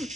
We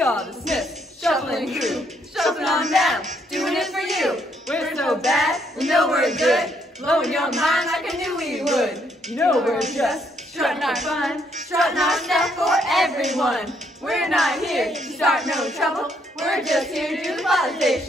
are the Smiths, shuffling crew, shuffling on down, doing it for you. We're so bad, we know we're good, blowing your mind like I knew we would. You know we're just strutting our fun, strutting our stuff for everyone. We're not here to start no trouble, we're just here to do the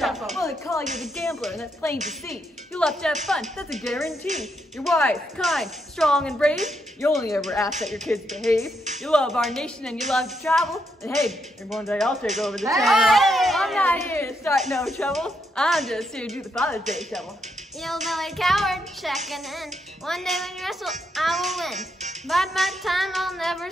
shuffle. Well, they call you the gambler, and that's plain to see. You love to have fun, that's a guarantee. You're wise, kind, strong, and brave. You only ever ask that your kids behave. You love our nation and you love to travel. And hey, and one day I'll take over the channel. I'm not here to start no trouble. I'm just here to do the Father's Day shuffle. You'll belly coward checking in. One day when you wrestle, I will win. By my time, I'll never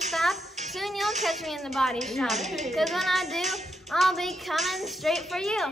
stop. Soon you'll catch me in the body shop. Cause when I do, I'll be coming straight for you.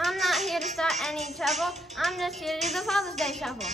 I'm not here to start any trouble. I'm just here to do the Father's Day shuffle.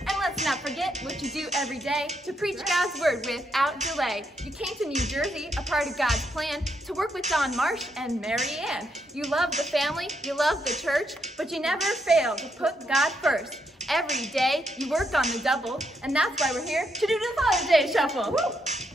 And let's not forget what you do every day to preach God's word without delay. You came to New Jersey, a part of God's plan, to work with Don Marsh and Mary Ann. You love the family, you love the church, but you never fail to put God first. Every day, you work on the double, and that's why we're here to do the Father's Day Shuffle. Woo!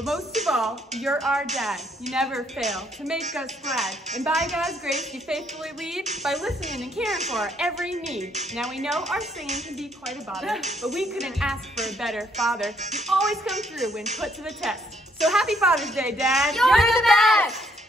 But most of all, you're our dad. You never fail to make us glad. And by God's grace, you faithfully lead by listening and caring for our every need. Now we know our singing can be quite a bother, but we couldn't ask for a better father. You always come through when put to the test. So happy Father's Day, Dad. You're the best!